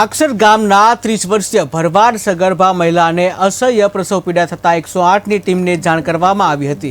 અક્ષર ગામના ત્રીસ વર્ષીય ભરવાડ સગર્ભા મહિલાને અસહ્ય પ્રસવ પીડા થતાં એકસો આઠની ટીમને જાણ કરવામાં આવી હતી.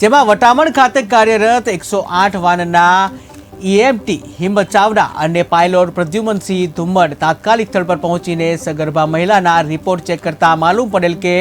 જેમાં વટામણ ખાતે કાર્યરત એકસો આઠ વાનના ઈએમટી હિંમત ચાવડા અને પાયલોટ પ્રદ્યુમનસિંહ ધુમ્મડ તાત્કાલિક સ્થળ પર પહોંચીને સગર્ભા મહિલાના રિપોર્ટ ચેક કરતા માલુમ પડેલ કે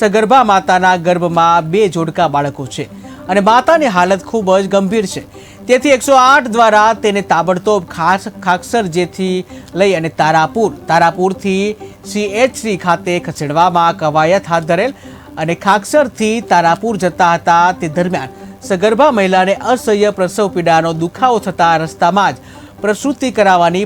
સગર્ભા માતાના ગર્ભમાં બે જોડકા બાળકો છે. અને માતાની હાલત ખૂબ જ ગંભીર છે. તેથી એકસો આઠ દ્વારા તેને તાબડતોબ ખાસ ખાકસર જેથી લઈ અને તારાપુર, તારાપુરથી સીએચસી ખાતે ખસેડવામાં કવાયત હાથ ધરેલ અને ખાકસરથી તારાપુર જતા હતા તે દરમિયાન સગર્ભા મહિલાને અસહ્ય પ્રસવ પીડાનો દુખાવો થતા રસ્તામાં જ પ્રસૂતિ કરાવવાની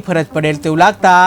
ફરજ પડેલ તેવું લાગતા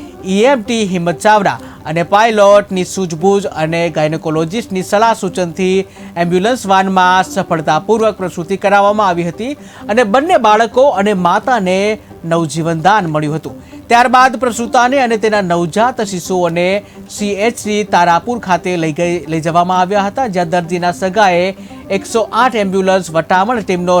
ઈએમટી હિંમત ચાવડા અને પાયલોટની સૂઝબૂઝ અને ગાયનેકોલોજિસ્ટની સલાહ સૂચનથી એમ્બ્યુલન્સ વાનમાં સફળતાપૂર્વક પ્રસૂતિ કરાવવામાં આવી હતી અને બંને બાળકો અને માતાને નવજીવનદાન મળ્યું હતું. ત્યારબાદ પ્રસૂતાને અને તેના નવજાત શિશુઓને સીએચસી તારાપુર ખાતે લઈ ગઈ, લઈ જવામાં આવ્યા હતા, જ્યાં દર્દીના સગાએ એકસો આઠ એમ્બ્યુલન્સ વટામણ ટીમનો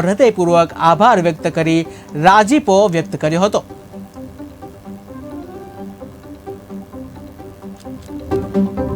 હૃદયપૂર્વક આભાર વ્યક્ત કરી રાજીપો વ્યક્ત કર્યો હતો. Thank you.